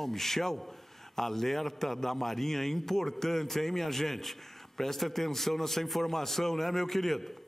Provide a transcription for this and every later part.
ao Michel. Alerta da Marinha importante, hein, minha gente? Preste atenção nessa informação, né, meu querido?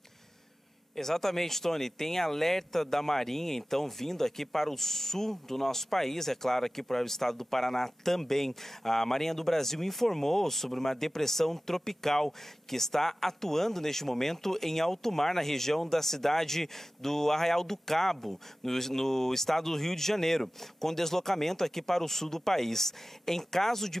Exatamente, Tony. Tem alerta da Marinha, então, vindo aqui para o sul do nosso país, é claro, aqui para o estado do Paraná também. A Marinha do Brasil informou sobre uma depressão tropical que está atuando neste momento em alto mar, na região da cidade do Arraial do Cabo, no, no estado do Rio de Janeiro, com deslocamento aqui para o sul do país. Em caso de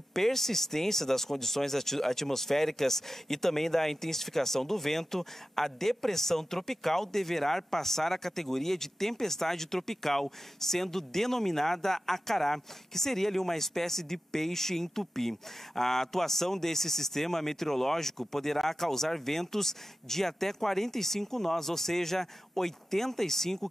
persistência das condições atmosféricas e também da intensificação do vento, a depressão tropical deverá passar à categoria de tempestade tropical, sendo denominada acará, que seria ali uma espécie de peixe em tupi. A atuação desse sistema meteorológico poderá causar ventos de até 45 nós, ou seja, 85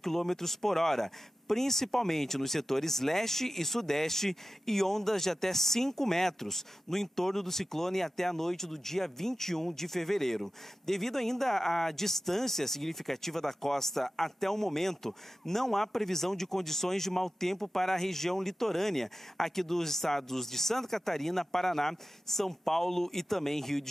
km por hora, principalmente nos setores leste e sudeste, e ondas de até 5 metros no entorno do ciclone até a noite do dia 21 de fevereiro. Devido ainda à distância significativa da costa até o momento, não há previsão de condições de mau tempo para a região litorânea, aqui dos estados de Santa Catarina, Paraná, São Paulo e também Rio de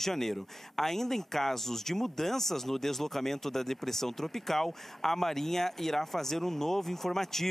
Janeiro. Ainda em casos de mudanças no deslocamento da depressão tropical, a Marinha irá fazer um novo informativo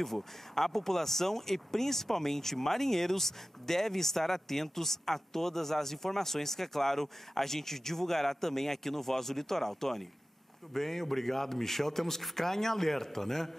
a população e principalmente marinheiros devem estar atentos a todas as informações que, é claro, a gente divulgará também aqui no Voz do Litoral. Tony. Muito bem, obrigado, Michel. Temos que ficar em alerta, né?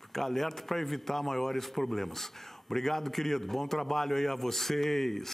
Ficar alerta para evitar maiores problemas. Obrigado, querido. Bom trabalho aí a vocês.